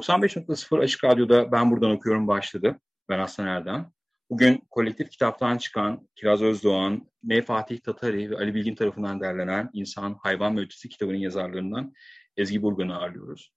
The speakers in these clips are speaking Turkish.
95.0 Açık Radyo'da Ben Buradan Okuyorum başladı. Ben Aslan Erdem. Bugün kolektif kitaptan çıkan Kiraz Özdoğan, M. Fatih Tatari ve Ali Bilgin tarafından derlenen İnsan, Hayvan ve Ötesi kitabının yazarlarından Ezgi Burgan'ı ağırlıyoruz.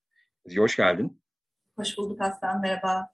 Ezgi hoş geldin. Hoş bulduk Aslan, merhaba.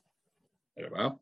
Merhaba.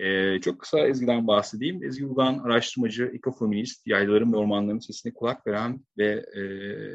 Ee, çok kısa Ezgi'den bahsedeyim. Ezgi Burgan araştırmacı, ekofeminist, yaylaların ve ormanların sesine kulak veren ve e,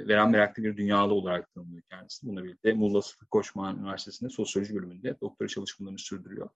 veren meraklı bir dünyalı olarak tanımlıyor kendisi. Bununla birlikte Muğla Sıtkı Koçman Üniversitesi'nde sosyoloji bölümünde doktora çalışmalarını sürdürüyor.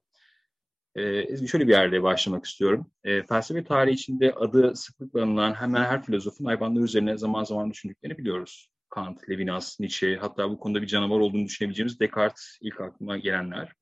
Ee, Ezgi şöyle bir yerde başlamak istiyorum. Ee, felsefe tarihi içinde adı sıklıkla anılan hemen her filozofun hayvanlar üzerine zaman zaman düşündüklerini biliyoruz. Kant, Levinas, Nietzsche, hatta bu konuda bir canavar olduğunu düşünebileceğimiz Descartes ilk aklıma gelenler.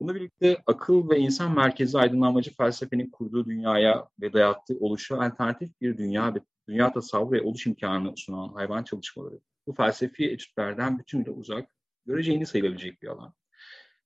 Bununla birlikte akıl ve insan merkezi aydınlanmacı felsefenin kurduğu dünyaya ve dayattığı oluşa alternatif bir dünya ve dünya tasavvur ve oluş imkanı sunan hayvan çalışmaları. Bu felsefi etütlerden bütünüyle uzak, göreceğini sayılabilecek bir alan.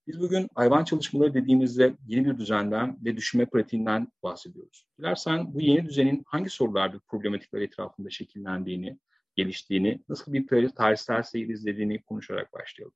Biz bugün hayvan çalışmaları dediğimizde yeni bir düzenden ve düşünme pratiğinden bahsediyoruz. Dilersen bu yeni düzenin hangi sorular problematikler etrafında şekillendiğini, geliştiğini, nasıl bir tarihsel seyir izlediğini konuşarak başlayalım.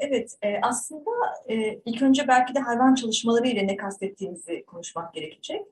Evet, e, aslında e, ilk önce belki de hayvan çalışmaları ile ne kastettiğimizi konuşmak gerekecek.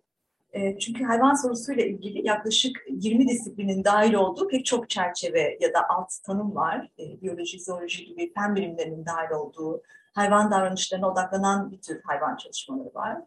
E, çünkü hayvan sorusuyla ilgili yaklaşık 20 disiplinin dahil olduğu pek çok çerçeve ya da alt tanım var. Biyoloji, zooloji gibi fen bilimlerinin dahil olduğu hayvan davranışlarına odaklanan bir tür hayvan çalışmaları var.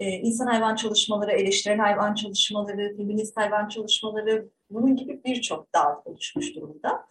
İnsan hayvan çalışmaları, eleştiren hayvan çalışmaları, feminist hayvan çalışmaları bunun gibi birçok dal oluşmuş durumda.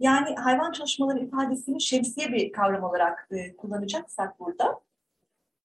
Yani hayvan çalışmaları ifadesini şemsiye bir kavram olarak e, kullanacaksak burada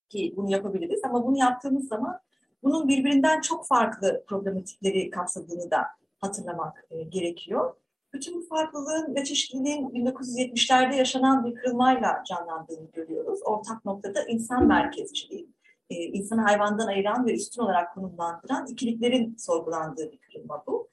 ki bunu yapabiliriz ama bunu yaptığımız zaman bunun birbirinden çok farklı problematikleri kapsadığını da hatırlamak e, gerekiyor. Bütün bu farklılığın ve çeşitliliğin 1970'lerde yaşanan bir kırılmayla canlandığını görüyoruz. Ortak noktada insan merkezciliği, e, insanı hayvandan ayıran ve üstün olarak konumlandıran ikiliklerin sorgulandığı bir kırılma bu.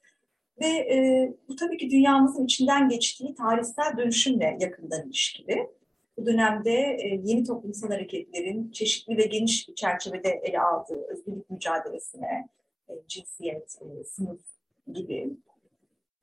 Ve e, bu tabii ki dünyamızın içinden geçtiği tarihsel dönüşümle yakından ilişkili. Bu dönemde e, yeni toplumsal hareketlerin çeşitli ve geniş bir çerçevede ele aldığı özgürlük mücadelesine, e, cinsiyet, e, sınıf gibi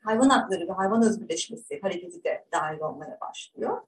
hayvan hakları ve hayvan özgürleşmesi hareketi de dahil olmaya başlıyor.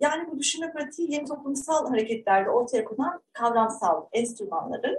Yani bu düşünme pratiği yeni toplumsal hareketlerde ortaya konan kavramsal enstrümanların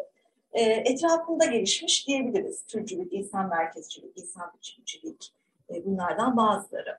e, etrafında gelişmiş diyebiliriz. Türcülük, insan merkezcilik, insan biçimcilik e, bunlardan bazıları.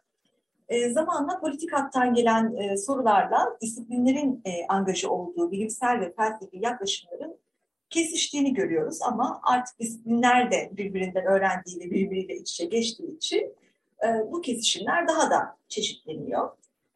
E, zamanla politik hattan gelen e, sorularla disiplinlerin e, angajı olduğu bilimsel ve felsefi yaklaşımların kesiştiğini görüyoruz ama artık disiplinler de birbirinden öğrendiği ve birbiriyle iç içe geçtiği için e, bu kesişimler daha da çeşitleniyor.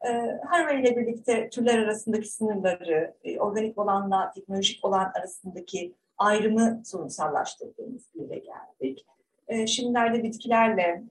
E, Harvey ile birlikte türler arasındaki sınırları, e, organik olanla teknolojik olan arasındaki ayrımı sorunsallaştırdığımız yere geldik. E, şimdilerde bitkilerle,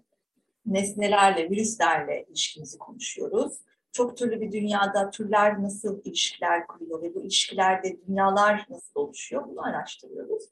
nesnelerle, virüslerle ilişkimizi konuşuyoruz. Çok türlü bir dünyada türler nasıl ilişkiler kuruyor ve bu ilişkilerde dünyalar nasıl oluşuyor bunu araştırıyoruz.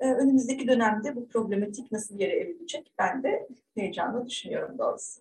Ee, önümüzdeki dönemde bu problematik nasıl yere evrilecek ben de heyecanla düşünüyorum doğrusu.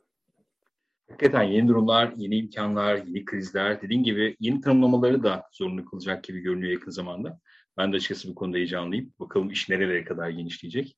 Hakikaten yeni durumlar, yeni imkanlar, yeni krizler, dediğin gibi yeni tanımlamaları da zorunlu kılacak gibi görünüyor yakın zamanda. Ben de açıkçası bu konuda heyecanlıyım. Bakalım iş nerelere kadar genişleyecek.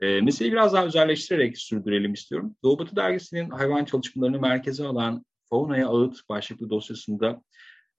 E, meseleyi biraz daha özelleştirerek sürdürelim istiyorum. Doğu Batı Dergisi'nin hayvan çalışmalarını merkeze alan Fauna'ya Ağıt başlıklı dosyasında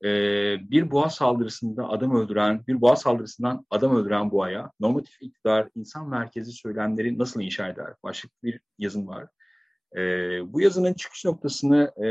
e, bir boğa saldırısında adam öldüren, bir boğa saldırısından adam öldüren boğaya normatif iktidar, insan merkezi söylemleri nasıl inşa eder? Başlıklı bir yazım var. E, bu yazının çıkış noktasını e,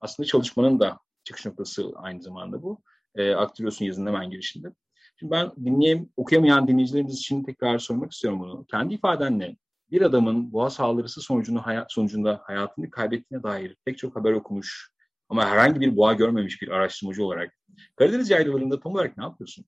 aslında çalışmanın da çıkış noktası aynı zamanda bu. E, Aktivos'un yazının hemen girişinde. Şimdi ben dinleyem, okuyamayan dinleyicilerimiz için tekrar sormak istiyorum bunu. Kendi ifadenle bir adamın boğa saldırısı sonucunda, hayat, sonucunda hayatını kaybettiğine dair pek çok haber okumuş ama herhangi bir boğa görmemiş bir araştırmacı olarak Karadeniz yaylalarında tam olarak ne yapıyorsun?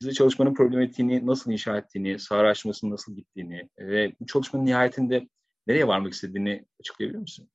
bize çalışmanın problematiğini nasıl inşa ettiğini, saha araştırmasının nasıl gittiğini ve bu çalışmanın nihayetinde nereye varmak istediğini açıklayabilir misin?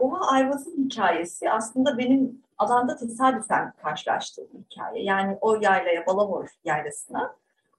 Boğa Ayvaz'ın hikayesi aslında benim alanda tesadüfen karşılaştığım bir hikaye. Yani o yaylaya, Balamor yaylasına.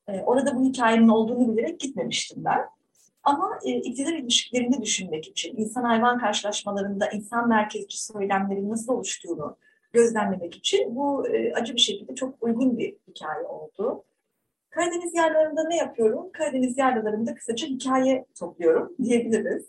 E, orada bu hikayenin olduğunu bilerek gitmemiştim ben. Ama e, iktidar ilişkilerini düşünmek için, insan-hayvan karşılaşmalarında insan merkezci söylemlerin nasıl oluştuğunu gözlemlemek için bu e, acı bir şekilde çok uygun bir hikaye oldu. Karadeniz yerlerinde ne yapıyorum? Karadeniz yerlerinde kısaca hikaye topluyorum diyebiliriz.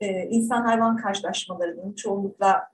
Ee, insan-hayvan karşılaşmalarının çoğunlukla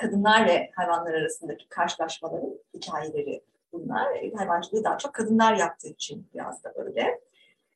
kadınlar ve hayvanlar arasındaki karşılaşmaların hikayeleri bunlar. Hayvancılığı daha çok kadınlar yaptığı için biraz da böyle.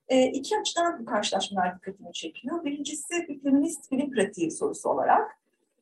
E, iki açıdan bu karşılaşmalar dikkatimi çekiyor. Birincisi bir feminist bilim pratiği sorusu olarak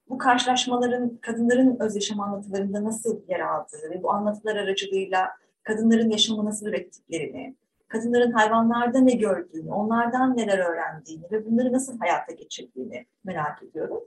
bu karşılaşmaların kadınların öz yaşam anlatılarında nasıl yer aldığı ve bu anlatılar aracılığıyla kadınların yaşamı nasıl ürettiklerini, kadınların hayvanlarda ne gördüğünü, onlardan neler öğrendiğini ve bunları nasıl hayata geçirdiğini merak ediyorum.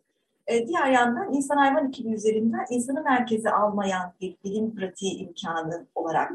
E, diğer yandan insan hayvan ikili üzerinden insanı merkeze almayan bir bilim pratiği imkanı olarak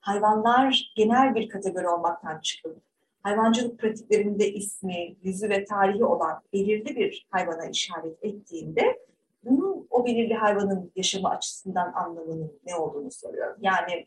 hayvanlar genel bir kategori olmaktan çıkıp hayvancılık pratiklerinde ismi, yüzü ve tarihi olan belirli bir hayvana işaret ettiğinde bunun o belirli hayvanın yaşamı açısından anlamının ne olduğunu soruyorum. Yani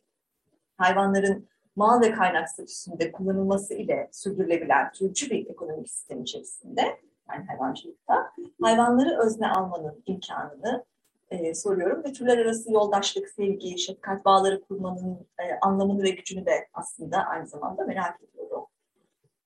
hayvanların mal ve kaynak statüsünde kullanılması ile sürdürülebilen türcü bir ekonomik sistem içerisinde yani hayvancılıkta hayvanları özne almanın imkanını e, soruyorum ve türler arası yoldaşlık, sevgi, şefkat bağları kurmanın e, anlamını ve gücünü de aslında aynı zamanda merak ediyorum.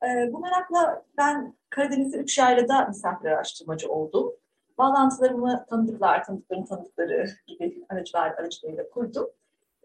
E, bu merakla ben Karadeniz'de üç yaylada misafir araştırmacı oldum. Bağlantılarımı tanıdıklar, tanıdıkların tanıdıkları gibi aracılar aracılığıyla kurdum.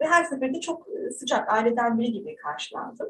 Ve her seferinde çok e, sıcak, aileden biri gibi karşılandım.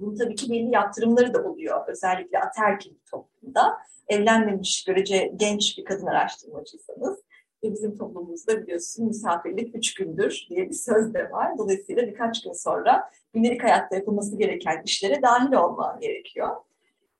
Bunun tabii ki belli yaptırımları da oluyor. Özellikle aterkil toplumda. Evlenmemiş, görece genç bir kadın araştırmacıysanız ve bizim toplumumuzda biliyorsun misafirlik üç gündür diye bir söz de var. Dolayısıyla birkaç gün sonra gündelik hayatta yapılması gereken işlere dahil olman gerekiyor.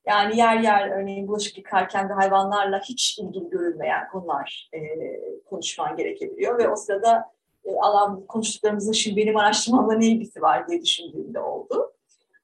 Yani yer yer örneğin bulaşık yıkarken de hayvanlarla hiç ilgili görülmeyen konular e, konuşman gerekebiliyor ve o sırada e, alan konuştuklarımızın şimdi benim araştırmamla ne ilgisi var diye düşündüğümde oldu.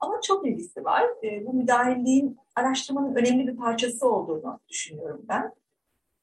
Ama çok ilgisi var. E, bu müdahilliğin araştırmanın önemli bir parçası olduğunu düşünüyorum ben.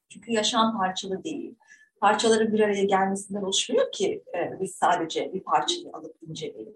Çünkü yaşam parçalı değil. Parçaların bir araya gelmesinden oluşmuyor ki e, biz sadece bir parçayı alıp inceleyelim.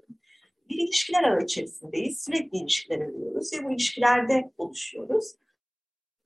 Bir ilişkiler ağı içerisindeyiz. Sürekli ilişkiler arıyoruz ve bu ilişkilerde oluşuyoruz.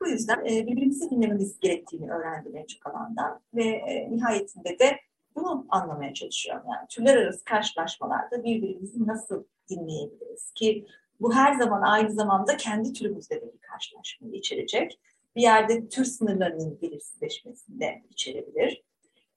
Bu yüzden e, birbirimizi dinlememiz gerektiğini öğrendim en çok alandan ve e, nihayetinde de bunu anlamaya çalışıyorum. Yani türler arası karşılaşmalarda birbirimizi nasıl dinleyebiliriz ki bu her zaman aynı zamanda kendi türümüzde de bir karşılaşmayı içerecek. Bir yerde tür sınırlarının belirsizleşmesini de içerebilir.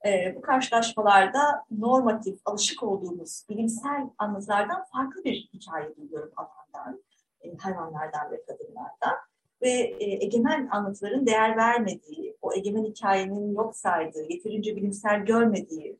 E, bu karşılaşmalarda normatif, alışık olduğumuz bilimsel anlatılardan farklı bir hikaye duyuyorum alandan, e, hayvanlardan ve kadınlardan. Ve e, egemen anlatıların değer vermediği, o egemen hikayenin yok saydığı, yeterince bilimsel görmediği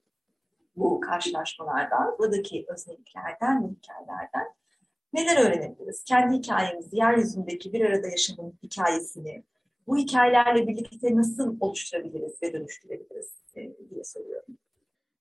bu karşılaşmalardan, buradaki özelliklerden ve hikayelerden neler öğrenebiliriz? Kendi hikayemizi, yeryüzündeki bir arada yaşamın hikayesini, bu hikayelerle birlikte nasıl oluşturabiliriz ve dönüştürebiliriz e, diye soruyorum.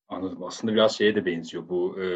Anladım. Aslında biraz şeye de benziyor. Bu e,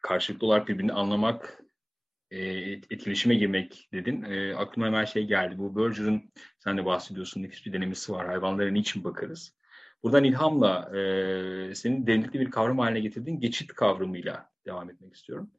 karşılıklı olarak birbirini anlamak, etkileşime girmek dedin. E, aklıma hemen şey geldi. Bu Berger'ın, sen de bahsediyorsun, nefis bir denemesi var. Hayvanlara niçin bakarız? Buradan ilhamla e, senin derinlikli bir kavram haline getirdiğin geçit kavramıyla devam etmek istiyorum.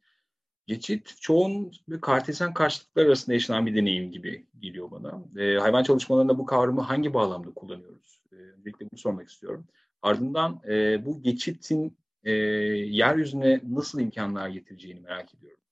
Geçit çoğun kartezyen karşılıklar arasında yaşanan bir deneyim gibi geliyor bana. E, hayvan çalışmalarında bu kavramı hangi bağlamda kullanıyoruz? E, öncelikle bunu sormak istiyorum. Ardından e, bu geçitin e, yeryüzüne nasıl imkanlar getireceğini merak ediyorum.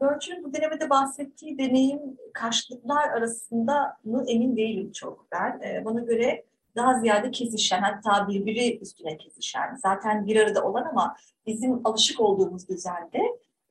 Birch'in bu denemede bahsettiği deneyim karşılıklar arasında mı emin değilim çok ben. E, bana göre daha ziyade kesişen hatta birbiri üstüne kesişen zaten bir arada olan ama bizim alışık olduğumuz düzende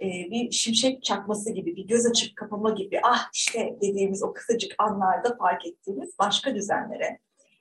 e, bir şimşek çakması gibi bir göz açıp kapama gibi ah işte dediğimiz o kısacık anlarda fark ettiğimiz başka düzenlere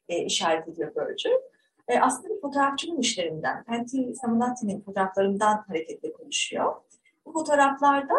e, işaret ediyor Virgil. E, aslında bir fotoğrafçının işlerinden, Pentti Samanati'nin fotoğraflarından hareketle konuşuyor. Bu fotoğraflarda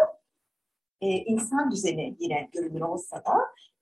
e, insan düzeni yine görünür olsa da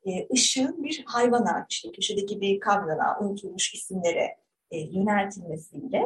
e, ışığın bir hayvana, işte köşedeki bir kavrana, unutulmuş isimlere e, yöneltilmesiyle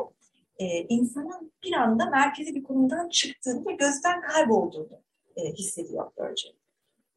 e, insanın bir anda merkezi bir konumdan çıktığını ve gözden kaybolduğunu e, hissediyor böylece.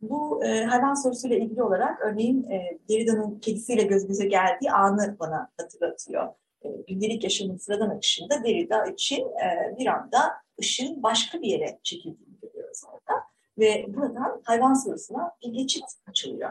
Bu e, hayvan sorusuyla ilgili olarak örneğin e, Derrida'nın kedisiyle göz geldiği anı bana hatırlatıyor. E, gündelik yaşamın sıradan akışında Derrida için e, bir anda ışığın başka bir yere çekildiğini görüyoruz orada. Ve buradan hayvan sorusuna bir geçit açılıyor.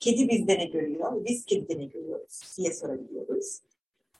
Kedi bizde ne görüyor, biz kedide ne görüyoruz diye sorabiliyoruz.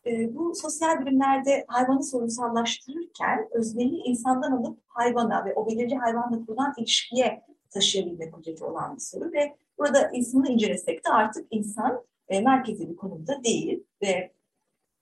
E, bu sosyal bilimlerde hayvanı sorunsallaştırırken özlemi insandan alıp hayvana ve o belirli hayvanla kurulan ilişkiye taşıyabilme kudreti olan bir soru ve burada insanı incelesek de artık insan e, merkezi bir konumda değil ve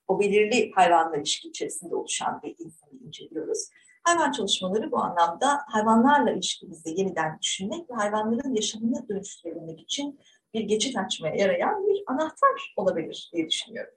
o belirli hayvanla ilişki içerisinde oluşan bir insanı inceliyoruz. Hayvan çalışmaları bu anlamda hayvanlarla ilişkimizi yeniden düşünmek ve hayvanların yaşamını dönüştürebilmek için bir geçit açmaya yarayan bir anahtar olabilir diye düşünüyorum.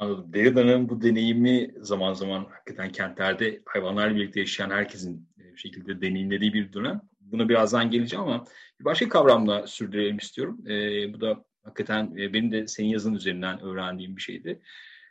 Derrida'nın bu deneyimi zaman zaman hakikaten kentlerde hayvanlarla birlikte yaşayan herkesin e, bir şekilde deneyimlediği bir dönem. Buna birazdan geleceğim ama bir başka kavramla sürdürelim istiyorum. E, bu da hakikaten e, benim de senin yazın üzerinden öğrendiğim bir şeydi.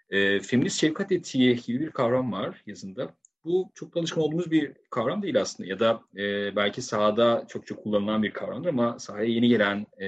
E, feminist şefkat etiği gibi bir kavram var yazında. Bu çok alışkın olduğumuz bir kavram değil aslında ya da e, belki sahada çok çok kullanılan bir kavramdır ama sahaya yeni gelen e,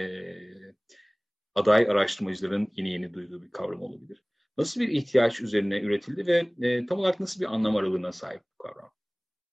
aday araştırmacıların yeni yeni duyduğu bir kavram olabilir. Nasıl bir ihtiyaç üzerine üretildi ve e, tam olarak nasıl bir anlam aralığına sahip bu kavram?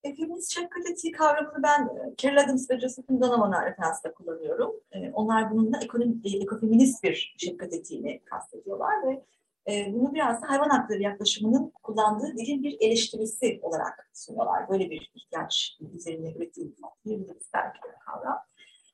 E, feminist şefkat etiği kavramını ben e, Carol Adams ve Josephine Donovan'a referansla kullanıyorum. E, onlar bununla ekonomi, e, ekofeminist bir şefkat etiğini kastediyorlar ve e, bunu biraz da hayvan hakları yaklaşımının kullandığı dilin bir eleştirisi olarak sunuyorlar. Böyle bir ihtiyaç üzerine üretildi diyebiliriz belki de kavram.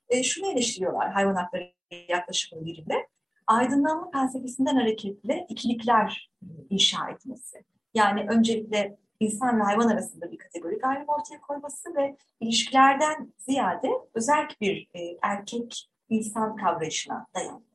E, şunu eleştiriyorlar hayvan hakları yaklaşımının birinde. Aydınlanma felsefesinden hareketle ikilikler inşa etmesi. Yani öncelikle insan ve hayvan arasında bir kategori ayrım ortaya koyması ve ilişkilerden ziyade özel bir e, erkek insan kavrayışına dayanması.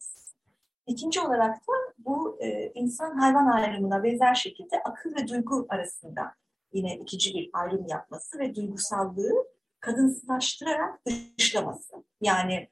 İkinci olarak da bu e, insan hayvan ayrımına benzer şekilde akıl ve duygu arasında yine ikinci bir ayrım yapması ve duygusallığı kadınsılaştırarak dışlaması. Yani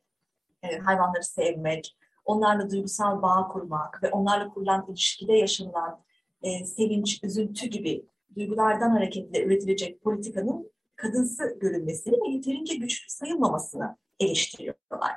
e, hayvanları sevmek, onlarla duygusal bağ kurmak ve onlarla kurulan ilişkide yaşanılan e, sevinç, üzüntü gibi duygulardan hareketle üretilecek politikanın kadınsı görünmesini ve yeterince güçlü sayılmamasını eleştiriyorlar.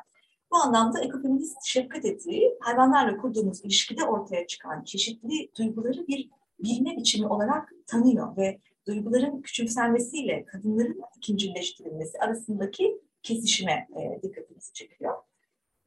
Bu anlamda ekofeminist şefkat etiği hayvanlarla kurduğumuz ilişkide ortaya çıkan çeşitli duyguları bir bilme biçimi olarak tanıyor ve duyguların küçümsenmesiyle kadınların ikincileştirilmesi arasındaki kesişime e, dikkatimizi çekiyor.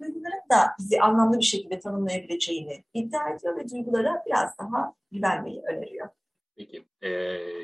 Duyguların da bizi anlamlı bir şekilde tanımlayabileceğini iddia ediyor ve duygulara biraz daha güvenmeyi öneriyor. Peki. E,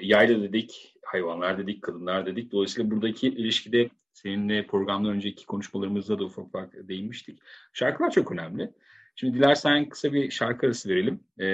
yayla dedik, hayvanlar dedik, kadınlar dedik. Dolayısıyla buradaki ilişkide seninle programdan önceki konuşmalarımızda da ufak ufak değinmiştik. Şarkılar çok önemli. Şimdi dilersen kısa bir şarkı arası verelim. E,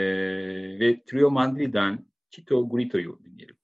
ve Trio Mandri'den Chito Grito'yu dinleyelim.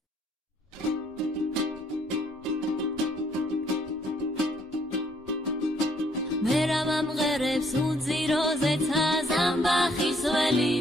მერამამ ღერებს უძიროზე ცაზამ ბახის ველი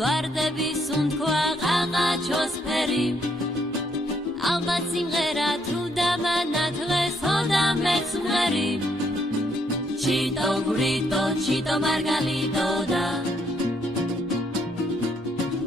ვარდების უნთქვა ყაყაჩოს ფერი ალბათ სიმღერა თუ დამანათლეს ჰოდა მეც მღერი ჩიტო გვრიტო ჩიტო მარგალიტო და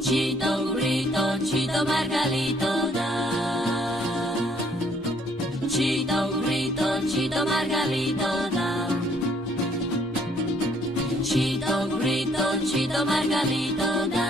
ჩიტო გვრიტო ჩიტო მარგალიტო და ჩიტო გვრიტო ჩიტო მარგალიტო და Grito, chito, margalito, da.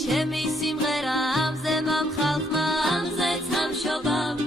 ჩემი სიმღერა ამზე მომხალხმა ამზე სამშობამ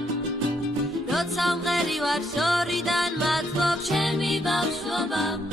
როცა მღერი ვარ შორიდან მათბობ ჩემი ბავშვობამ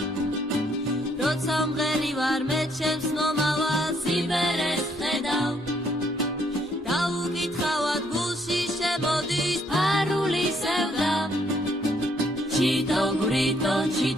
როცა მღერი ვარ მე ჩემს მომავალს იბერეს ხედავ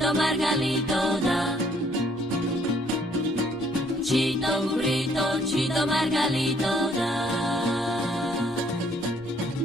Chito Margalitona. Chito burrito, chito Margalitona.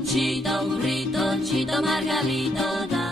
Chito burrito, chito Margalitona.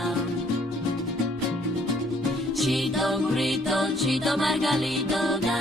Chito burrito, chito Margalitona.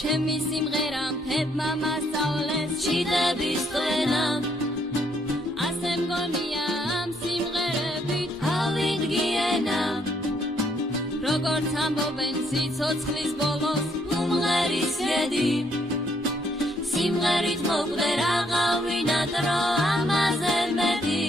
ჩემი სიმღერა ფებმა მასწავლეს ჩიტების წვენა ასე მგონია როგორც ამბობენ სიცოცხლის ბოლოს ლუმღერის ხედი სიმღერით მოყვდე რაღავინადრო ამაზე მეტი.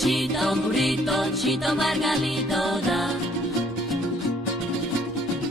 ჩიტო ბრიტო ჩიტო მარგალიტო და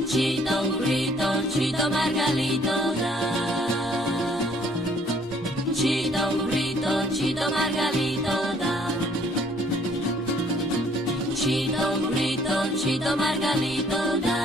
ჩიტო ბრიტო ჩიტო მარგალიტო და ჩიტო ბრიტო ჩიტო მარგალიტო chito margalito da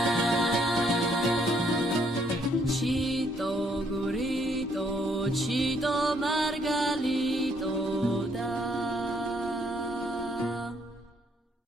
Chito burrito, chito margalito da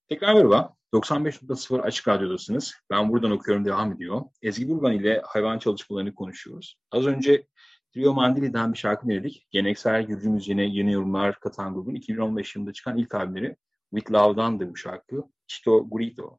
Tekrar merhaba. 95.0 Açık Radyo'dasınız. Ben buradan okuyorum devam ediyor. Ezgi Burgan ile hayvan çalışmalarını konuşuyoruz. Az önce Trio Mandili'den bir şarkı dinledik. Geleneksel Gürcü müziğine yeni yorumlar katan grubun 2015 yılında çıkan ilk albümleri With Love'dandı bu şarkı. Chito Gurito.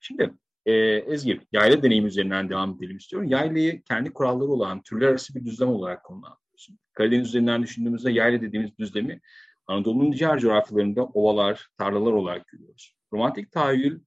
Şimdi e, Ezgi, yayla deneyim üzerinden devam edelim istiyorum. Yaylayı kendi kuralları olan türler arası bir düzlem olarak konumlandırıyorsun. Karadeniz üzerinden düşündüğümüzde yayla dediğimiz düzlemi Anadolu'nun diğer coğrafyalarında ovalar, tarlalar olarak görüyoruz. Romantik tahayyül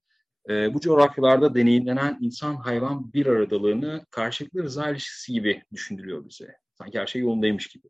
e, bu coğrafyalarda deneyimlenen insan-hayvan bir aradalığını karşılıklı rıza ilişkisi gibi düşündürüyor bize. Sanki her şey yolundaymış gibi.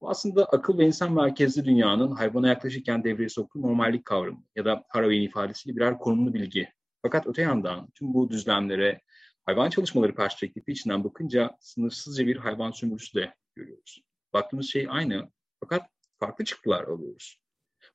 Bu aslında akıl ve insan merkezli dünyanın hayvana yaklaşırken devreye soktuğu normallik kavramı ya da Haraway'in ifadesiyle birer konumlu bilgi. Fakat öte yandan tüm bu düzlemlere hayvan çalışmaları perspektifi içinden bakınca sınırsızca bir hayvan sömürüsü de görüyoruz. Baktığımız şey aynı fakat farklı çıktılar alıyoruz.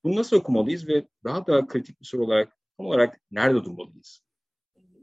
Bunu nasıl okumalıyız ve daha da kritik bir soru olarak tam olarak nerede durmalıyız?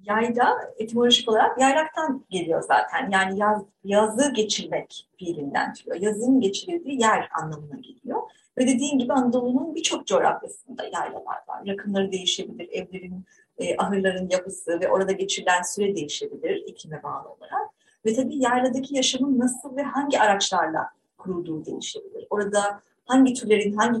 Yayda etimolojik olarak yayraktan geliyor zaten. Yani yaz, yazı geçirmek fiilinden çıkıyor. Yazın geçirildiği yer anlamına geliyor. Ve dediğim gibi Anadolu'nun birçok coğrafyasında yaylalar var. Yakınları değişebilir, evlerin, e, ahırların yapısı ve orada geçirilen süre değişebilir iklime bağlı olarak. Ve tabii yayladaki yaşamın nasıl ve hangi araçlarla kurulduğu değişebilir. Orada hangi türlerin hangi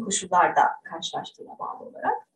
koşullarda karşılaştığına bağlı olarak.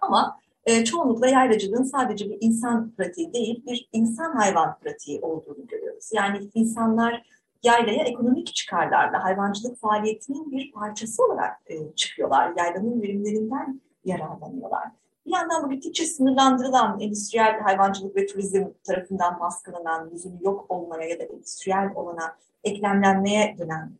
Ama e, çoğunlukla yaylacılığın sadece bir insan pratiği değil, bir insan-hayvan pratiği olduğunu görüyoruz. Yani insanlar yaylaya ekonomik çıkarlarla hayvancılık faaliyetinin bir parçası olarak e, çıkıyorlar. Yaylanın verimlerinden yararlanıyorlar. Bir yandan bu gittikçe sınırlandırılan endüstriyel hayvancılık ve turizm tarafından baskılanan, yüzünü yok olmaya ya da endüstriyel olana eklemlenmeye dönen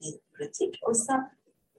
bir pratik. Oysa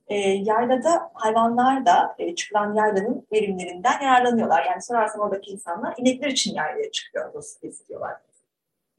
e, yaylada hayvanlar da e, çıkılan yaylanın verimlerinden yararlanıyorlar. Yani sorarsan oradaki insanlar inekler için yaylaya çıkıyor, dostu istiyorlar.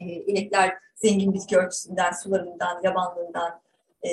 E, inekler zengin bitki örtüsünden, sularından, yabanlığından e,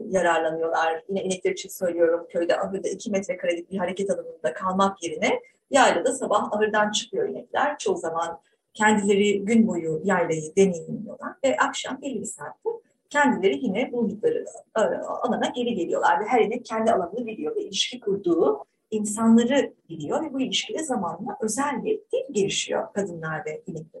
yararlanıyorlar. Yine inekler için söylüyorum köyde ahırda iki metrekarelik bir hareket alanında kalmak yerine yaylada sabah ahırdan çıkıyor inekler. Çoğu zaman kendileri gün boyu yaylayı deneyimliyorlar ve akşam belli bir saatte kendileri yine buldukları e, alana geri geliyorlar ve her inek kendi alanını biliyor ve ilişki kurduğu insanları biliyor ve bu ilişkide zamanla özel bir dil gelişiyor kadınlar ve inekler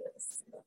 arasında.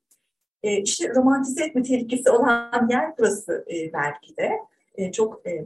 E, işte romantize etme tehlikesi olan yer burası e, belki de. E, çok e,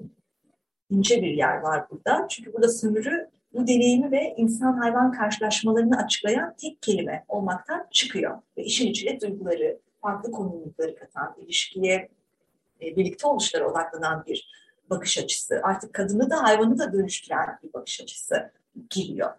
ince bir yer var burada. Çünkü burada sömürü bu deneyimi ve insan-hayvan karşılaşmalarını açıklayan tek kelime olmaktan çıkıyor. Ve işin içine duyguları, farklı konumlulukları katan, ilişkiye e, birlikte oluşlara odaklanan bir bakış açısı. Artık kadını da hayvanı da dönüştüren bir bakış açısı giriyor.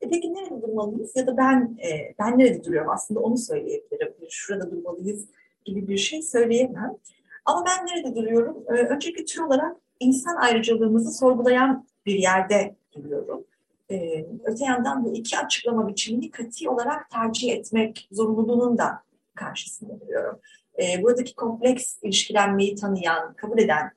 E peki nerede durmalıyız ya da ben e, ben nerede duruyorum aslında onu söyleyebilirim. Şurada durmalıyız gibi bir şey söyleyemem. Ama ben nerede duruyorum? E, öncelikle tür olarak insan ayrıcalığımızı sorgulayan bir yerde duruyorum. E, öte yandan bu iki açıklama biçimini kati olarak tercih etmek zorunluluğunun da karşısında duruyorum e, buradaki kompleks ilişkilenmeyi tanıyan, kabul eden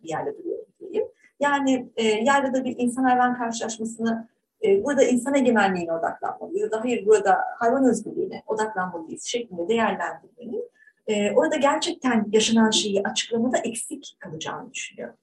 bir yerde duruyorum diyeyim. Yani e, yerde de bir insan hayvan karşılaşmasını e, burada insan egemenliğine odaklanmalıyız hayır burada hayvan özgürlüğüne odaklanmalıyız şeklinde değerlendirmenin e, orada gerçekten yaşanan şeyi açıklamada eksik kalacağını düşünüyorum.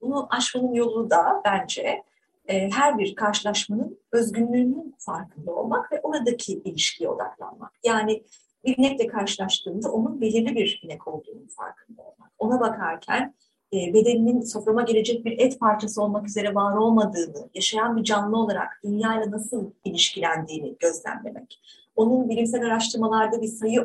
Bunu aşmanın yolu da bence e, her bir karşılaşmanın özgünlüğünün farkında olmak ve oradaki ilişkiye odaklanmak. Yani bir inekle karşılaştığımda onun belirli bir inek olduğunu farkında olmak. Ona bakarken e, bedeninin soframa gelecek bir et parçası olmak üzere var olmadığını, yaşayan bir canlı olarak dünyayla nasıl ilişkilendiğini gözlemlemek. Onun bilimsel araştırmalarda bir sayı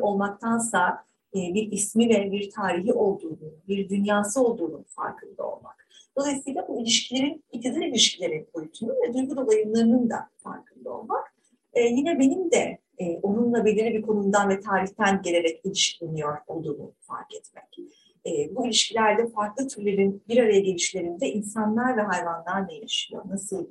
olmaktansa e, bir ismi ve bir tarihi olduğunu, bir dünyası olduğunu farkında olmak. Dolayısıyla bu ilişkilerin, iktidar ilişkileri boyutunun ve duygu dolayımlarının da farkında olmak. E, yine benim de e, onunla belirli bir konumdan ve tarihten gelerek ilişkileniyor olduğunu fark etmek. E, bu ilişkilerde farklı türlerin bir araya gelişlerinde insanlar ve hayvanlar ne yaşıyor, nasıl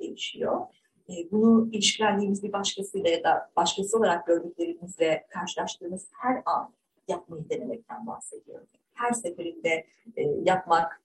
değişiyor? E, bunu ilişkilendiğimiz bir başkasıyla ya da başkası olarak gördüklerimizle karşılaştığımız her an yapmayı denemekten bahsediyorum. Her seferinde e, yapmak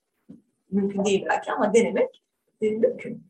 mümkün değil belki ama denemek mümkün.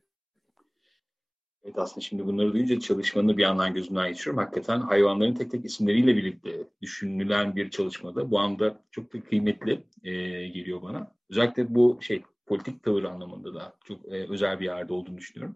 Evet aslında şimdi bunları duyunca çalışmanı bir yandan gözümden geçiriyorum. Hakikaten hayvanların tek tek isimleriyle birlikte düşünülen bir çalışmada bu anda çok da kıymetli e, geliyor bana. Özellikle bu şey politik tavır anlamında da çok e, özel bir yerde olduğunu düşünüyorum.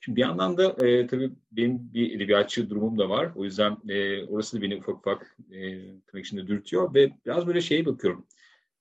Şimdi bir yandan da e, tabii benim bir edebiyatçı durumum da var. O yüzden e, orası da beni ufak ufak e, tırnak içinde dürtüyor ve biraz böyle şeye bakıyorum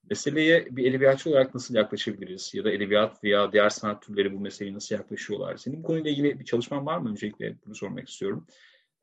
meseleye bir edebiyatçı olarak nasıl yaklaşabiliriz? Ya da edebiyat veya diğer sanat türleri bu meseleye nasıl yaklaşıyorlar? Senin bu konuyla ilgili bir çalışman var mı? Öncelikle bunu sormak istiyorum.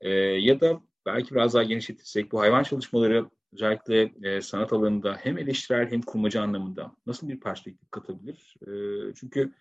Ee, ya da belki biraz daha genişletirsek bu hayvan çalışmaları özellikle e, sanat alanında hem eleştirel hem kurmacı anlamında nasıl bir perspektif katabilir? E, çünkü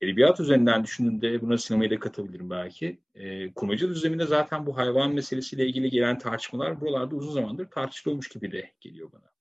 edebiyat üzerinden düşündüğümde buna sinemayı da katabilirim belki. E, kurmacı düzleminde zaten bu hayvan meselesiyle ilgili gelen tartışmalar buralarda uzun zamandır tartışılıyormuş gibi de geliyor bana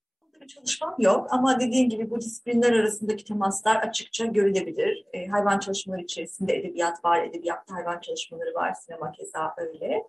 bir çalışmam yok ama dediğim gibi bu disiplinler arasındaki temaslar açıkça görülebilir. E, hayvan çalışmaları içerisinde edebiyat var, edebiyatta hayvan çalışmaları var, sinema keza öyle.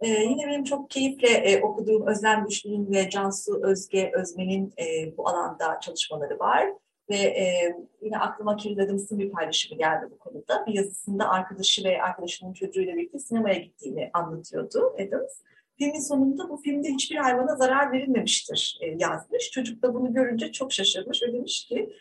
E, yine benim çok keyifle e, okuduğum Özlem Güçlü'nün ve Cansu Özge Özmen'in e, bu alanda çalışmaları var. Ve e, yine aklıma Kiril bir paylaşımı geldi bu konuda. Bir yazısında arkadaşı ve arkadaşının çocuğuyla birlikte sinemaya gittiğini anlatıyordu Adams. Filmin sonunda bu filmde hiçbir hayvana zarar verilmemiştir e, yazmış. Çocuk da bunu görünce çok şaşırmış ve demiş ki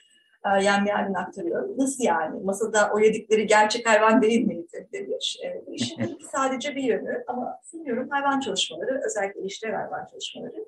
yani yarın aktarıyorum. Nasıl yani? Masada o yedikleri gerçek hayvan değil miydi demiş. E, işin sadece bir yönü ama sanıyorum hayvan çalışmaları, özellikle ilişkiler hayvan çalışmaları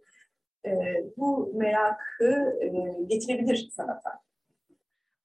e, bu merakı e, getirebilir sanata.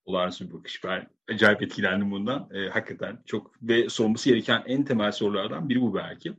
Olağanüstü bir bakış. Ben acayip etkilendim bundan. E, hakikaten çok ve sorulması gereken en temel sorulardan biri bu belki.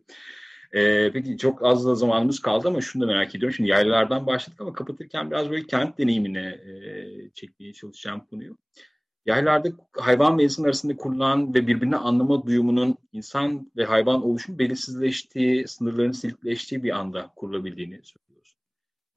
Ee, peki çok az da zamanımız kaldı ama şunu da merak ediyorum. Şimdi yaylalardan başladık ama kapatırken biraz böyle kent deneyimine e, çekmeye çalışacağım konuyu. Yaylarda hayvan ve insan arasında kurulan ve birbirini anlama duyumunun insan ve hayvan oluşum belirsizleştiği, sınırların silikleştiği bir anda kurulabildiğini söylüyoruz.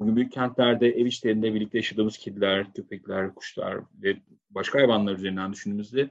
Bugün büyük kentlerde ev içlerinde birlikte yaşadığımız kediler, köpekler, kuşlar ve başka hayvanlar üzerinden düşündüğümüzde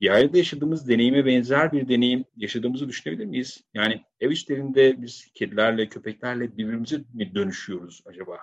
Yaylada yaşadığımız deneyime benzer bir deneyim yaşadığımızı düşünebilir miyiz? Yani ev içlerinde biz kedilerle, köpeklerle birbirimize mi dönüşüyoruz acaba?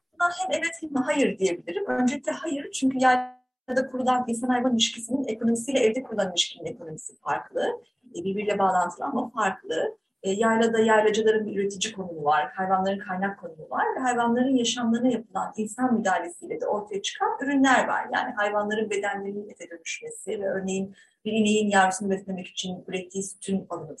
Hem evet hem hayır diyebilirim. Öncelikle hayır çünkü yaylada kurulan insan hayvan ilişkisinin ekonomisiyle evde kurulan ilişkinin ekonomisi farklı. E, birbiriyle bağlantılı ama farklı. E, yaylada yaylacıların bir üretici konumu var, hayvanların kaynak konumu var ve hayvanların yaşamlarına yapılan insan müdahalesiyle de ortaya çıkan ürünler var. Yani hayvanların bedenlerinin ete dönüşmesi ve örneğin bir ineğin yavrusunu beslemek için ürettiği sütün alınıp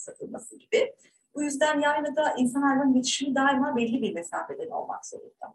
satılması gibi. Bu yüzden yaylada insan hayvan iletişimi daima belli bir mesafeden olmak zorunda.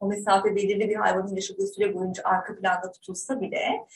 O mesafe belirli bir hayvanın yaşadığı süre boyunca arka planda tutulsa bile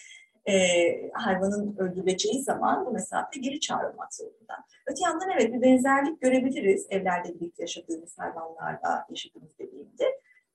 e, hayvanın öldürüleceği zaman bu mesafe geri çağrılmak zorunda. Öte yandan evet bir benzerlik görebiliriz evlerde birlikte yaşadığımız hayvanlarla yaşadığımız dediğimde.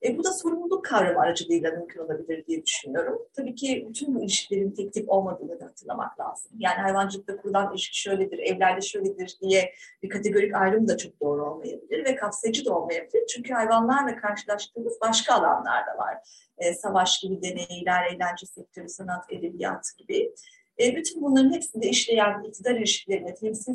E, bu da sorumluluk kavramı aracılığıyla mümkün olabilir diye düşünüyorum. Tabii ki bütün bu ilişkilerin tek tip olmadığını da hatırlamak lazım. Yani hayvancılıkta kurulan ilişki şöyledir, evlerde şöyledir diye bir kategorik ayrım da çok doğru olmayabilir ve kapsayıcı da olmayabilir. Çünkü hayvanlarla karşılaştığımız başka alanlar da var. E, savaş gibi deneyler, eğlence sektörü, sanat, edebiyat gibi. E, bütün bunların hepsinde işleyen iktidar ilişkilerine, temsil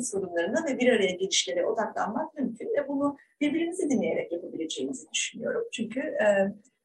sorunlarına ve bir araya gelişlere odaklanmak mümkün ve bunu birbirimizi dinleyerek yapabileceğimizi düşünüyorum. Çünkü e,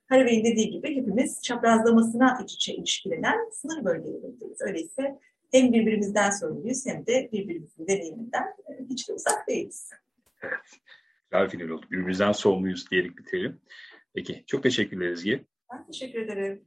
Haraway'in dediği gibi hepimiz çaprazlamasına iç içe ilişkilenen sınır bölgelerindeyiz. Öyleyse hem birbirimizden sorumluyuz hem de birbirimizin deneyiminden e, hiç de uzak değiliz. Evet, güzel final oldu. Birbirimizden sorumluyuz diyerek bitirelim. Peki, çok teşekkürler Ezgi. Ben teşekkür ederim.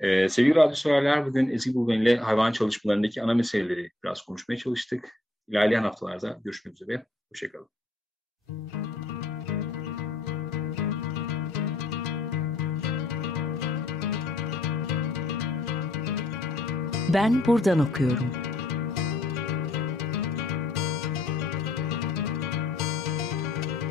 Ee, sevgili radyo severler, bugün Ezgi Bulgan ile hayvan çalışmalarındaki ana meseleleri biraz konuşmaya çalıştık. İlerleyen haftalarda görüşmek üzere. Hoşçakalın. Ben buradan okuyorum.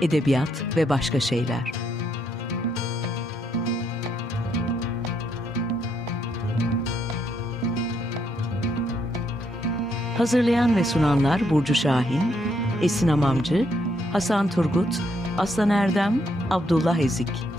Edebiyat ve başka şeyler. Hazırlayan ve sunanlar Burcu Şahin, Esin Amamcı, Hasan Turgut, Aslan Erdem, Abdullah Ezik.